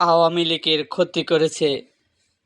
আওয়ামী লীগের ক্ষতি করেছে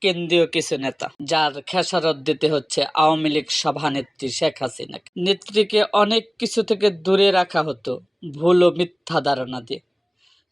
কেন্দ্রীয় কিছু নেতা, যার খেসারত দিতে হচ্ছে আওয়ামী লীগ সভানেত্রী শেখ হাসিনাকে। নেত্রীকে অনেক কিছু থেকে দূরে রাখা হতো ভুল ও মিথ্যা ধারণা দিয়ে।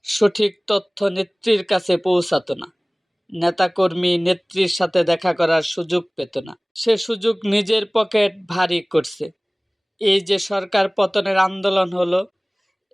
সঠিক তথ্য নেত্রীর কাছে পৌঁছাতো না। নেতাকর্মী নেত্রীর সাথে দেখা করার সুযোগ পেত না। সে সুযোগ নিজের পকেট ভারী করছে। এই যে সরকার পতনের আন্দোলন হলো,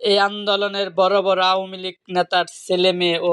এই আন্দোলনের বড় বড় আওয়ামী লীগ নেতার ছেলে মেয়ে ও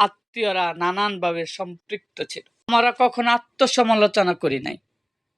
আত্মীয়রা নানানভাবে সম্পৃক্ত ছিল। আমরা কখনো আত্মসমালোচনা করি নাই।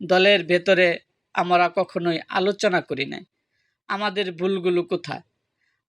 দলের ভেতরে আমরা কখনোই আলোচনা করি নাই। আমাদের ভুলগুলো কোথায়?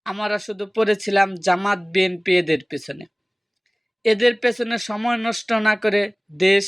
আমরা শুধু পড়েছিলাম জামাত, বিএনপি এদের পেছনে। এদের পেছনে সময় নষ্ট না করে দেশ,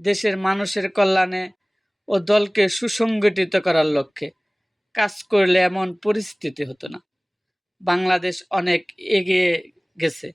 দেশের মানুষের কল্যাণে ও দলকে সুসংগঠিত করার লক্ষ্যে কাজ করলে এমন পরিস্থিতি হতো না। বাংলাদেশ অনেক এগিয়ে গেছে।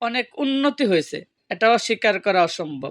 অনেক উন্নতি হয়েছে। এটাও স্বীকার করা অসম্ভব।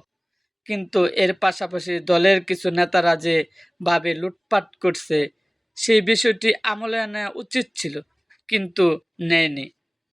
কিন্তু এর পাশাপাশি দলের কিছু নেতারা যে ভাবে লুটপাট করছে, সেই বিষয়টি আমলে নেওয়া উচিত ছিল, কিন্তু নেয়নি।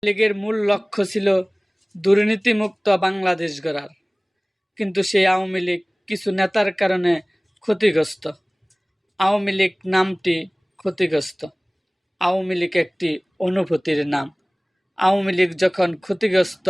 লীগের মূল লক্ষ্য ছিল দুর্নীতিমুক্ত বাংলাদেশ গড়ার। কিন্তু সেই আওয়ামী লীগ কিছু নেতার কারণে ক্ষতিগ্রস্ত। আওয়ামী লীগ নামটি ক্ষতিগ্রস্ত। আওয়ামী লীগ একটি অনুভূতির নাম। আওয়ামী লীগ যখন ক্ষতিগ্রস্ত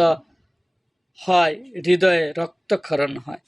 হয়, হৃদয়ে রক্তক্ষরণ হয়।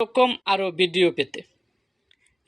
এরকম আরও ভিডিও পেতে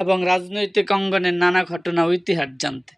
এবং রাজনৈতিক অঙ্গনের নানা ঘটনা ইতিহাস জানতে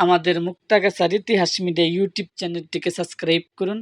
আমাদের মুক্তাগাছার ইতিহাস মিডিয়া ইউটিউব চ্যানেলটিকে সাবস্ক্রাইব করুন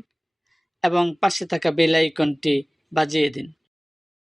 এবং পাশে থাকা বেল আইকনটি বাজিয়ে দিন।